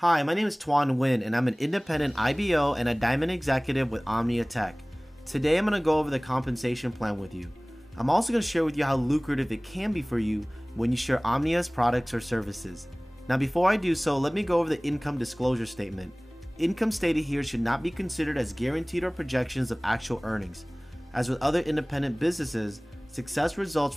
Hi, my name is Tuan Nguyen, and I'm an independent IBO and a Diamond executive with Omnia Tech. Today, I'm going to go over the compensation plan with you. I'm also going to share with you how lucrative it can be for you when you share Omnia's products or services. Now, before I do so, let me go over the income disclosure statement. Income stated here should not be considered as guaranteed or projections of actual earnings. As with other independent businesses, success results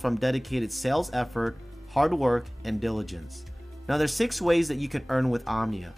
from dedicated sales effort, hard work, and diligence. Now there's six ways that you can earn with Omnia.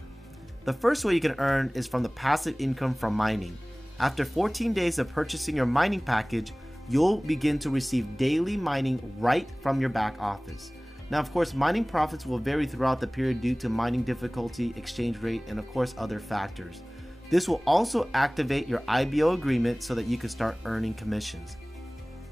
The first way you can earn is from the passive income from mining. After 14 days of purchasing your mining package, you'll begin to receive daily mining right from your back office. Now, of course, mining profits will vary throughout the period due to mining difficulty, exchange rate, and of course, other factors. This will also activate your IBO agreement so that you can start earning commissions.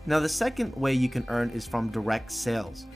Now, the second way you can earn is from direct sales.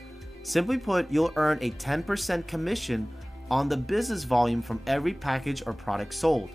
Simply put, you'll earn a 10% commission on the business volume from every package or product sold.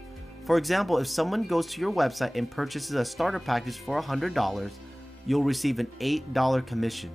For example, if someone goes to your website and purchases a starter package for $100, you'll receive an $8 commission.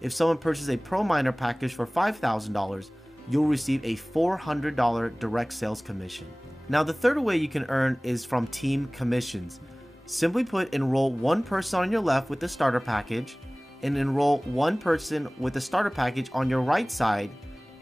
If someone purchases a Pro Miner package for $5,000, you'll receive a $400 direct sales commission. Now, the third way you can earn is from team commissions. Simply put, enroll one person on your left with the starter package and enroll one person with a starter package on your right side,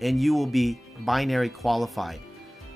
and you will be binary qualified.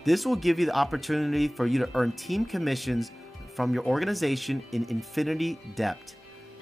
This will give you the opportunity for you to earn team commissions from your organization in infinity depth.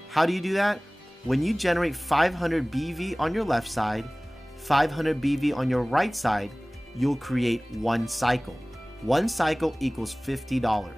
How do you do that? When you generate 500 BV on your left side, 500 BV on your right side, you'll create one cycle. One cycle equals $50.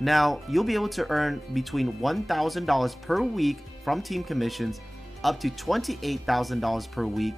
Now, you'll be able to earn between $1,000 per week from team commissions up to $28,000 per week,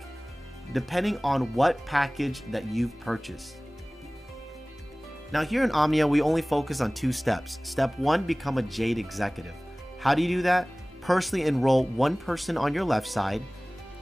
depending on what package that you've purchased. Now, here in Omnia, we only focus on two steps. Step one, become a Jade executive. How do you do that? Personally enroll one person on your left side,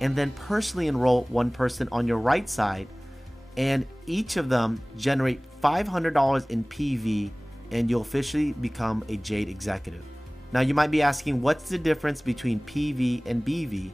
and then personally enroll one person on your right side, and each of them generate $500 in PV, and you'll officially become a Jade executive. Now you might be asking what's the difference between PV and BV?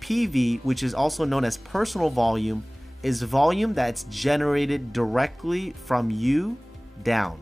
PV, which is also known as personal volume, is volume that's generated directly from you down.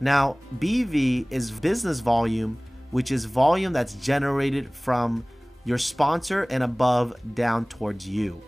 Now, BV is business volume, which is volume that's generated from your sponsor and above down towards you.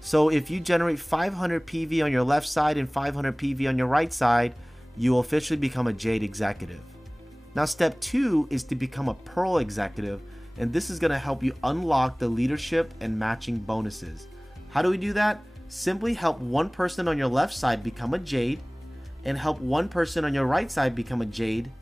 So if you generate 500 PV on your left side and 500 PV on your right side, you will officially become a Jade executive. Now, step two is to become a Pearl executive, and this is going to help you unlock the leadership and matching bonuses. How do we do that? Simply help one person on your left side become a Jade, and help one person on your right side become a Jade,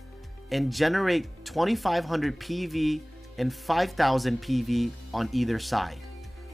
and generate 2500 PV and 5000 PV on either side.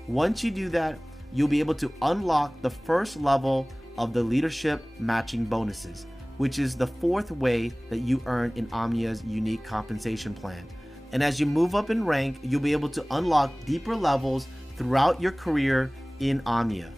Once you do that, you'll be able to unlock the first level of the leadership matching bonuses which is the fourth way that you earn in Omnia's unique compensation plan. And as you move up in rank, you'll be able to unlock deeper levels throughout your career in Omnia.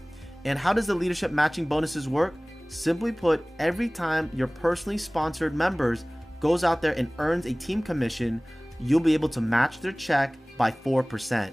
And how does the leadership matching bonuses work? Simply put, every time your personally sponsored members goes out there and earns a team commission, you'll be able to match their check by 4%.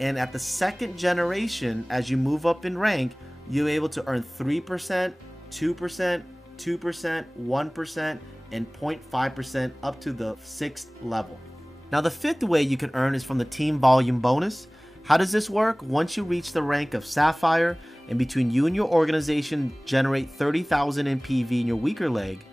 And at the second generation, as you move up in rank, you'll be able to earn 3%, 2%, 2%, 1%, and 0.5% up to the sixth level. Now, the fifth way you can earn is from the team volume bonus. How does this work? Once you reach the rank of Sapphire, and between you and your organization generate 30,000 in PV in your weaker leg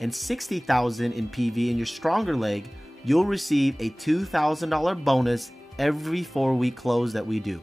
and 60,000 in PV in your stronger leg, you'll receive a $2,000 bonus every four week close that we do.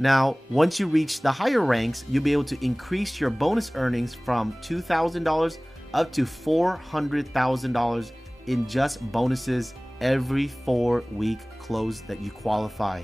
Now, once you reach the higher ranks, you'll be able to increase your bonus earnings from $2,000 up to $400,000 in just bonuses every four week close that you qualify.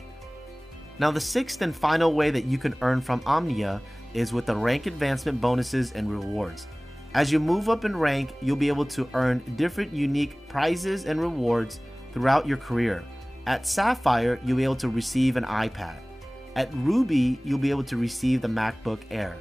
Now, the sixth and final way that you can earn from Omnia is with the rank advancement bonuses and rewards. As you move up in rank, you'll be able to earn different unique prizes and rewards throughout your career. At Sapphire, you'll be able to receive an iPad. At Ruby, you'll be able to receive the MacBook Air.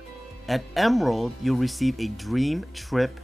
At Emerald, you'll receive a dream trip.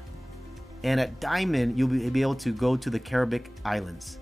And at Diamond, you'll be able to go to the Caribbean Islands.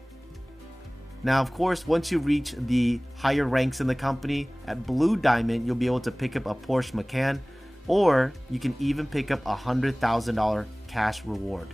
Now, of course, once you reach the higher ranks in the company, at Blue Diamond, you'll be able to pick up a Porsche Macan. or you can even pick up a $100,000 cash reward.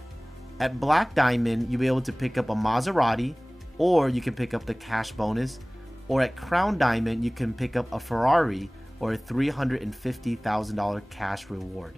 At Black Diamond, you'll be able to pick up a Maserati, or you can pick up the cash bonus, or at Crown Diamond, you can pick up a Ferrari or a $350,000 cash reward.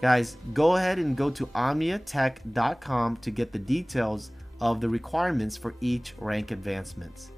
Guys, go ahead and go to omniatech.com to get the details of the requirements for each rank advancements.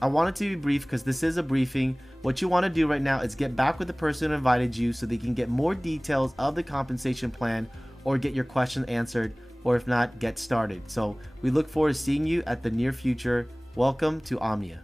I wanted to be brief because this is a briefing. What you want to do right now is get back with the person who invited you so they can get more details of the compensation plan or get your question answered, or if not, get started. So we look forward to seeing you at the near future. Welcome to Omnia.